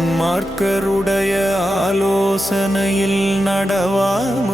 துன்மார்க்கருடைய ஆலோசனையில் நடவாமலும்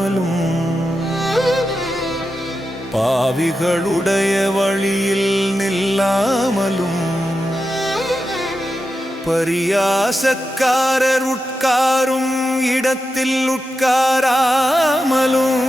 பாவிகளுடைய வழியில் நில்லாமலும் பரியாசக்காரர் உட்காரும் இடத்தில் உட்காராமலும்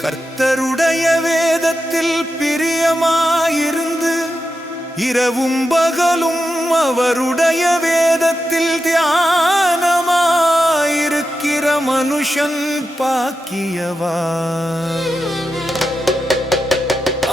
கர்த்தருடைய வேதத்தில் பிரியமாயிருந்து இரவும் பகலும் அவருடைய வேதத்தில் தியான மனுஷன் பாக்கியவா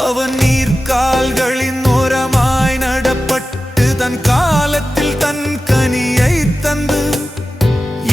அவன் நீர்க்கால்களின் ஓரமாய் நடப்பட்டு தன் காலத்தில் தன் கனியை தந்து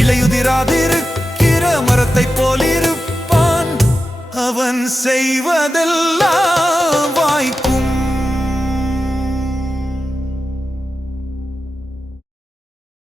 இலையுதிராதிருக்கிற மரத்தை போலிருப்பான் அவன் செய்வதெல்லாம்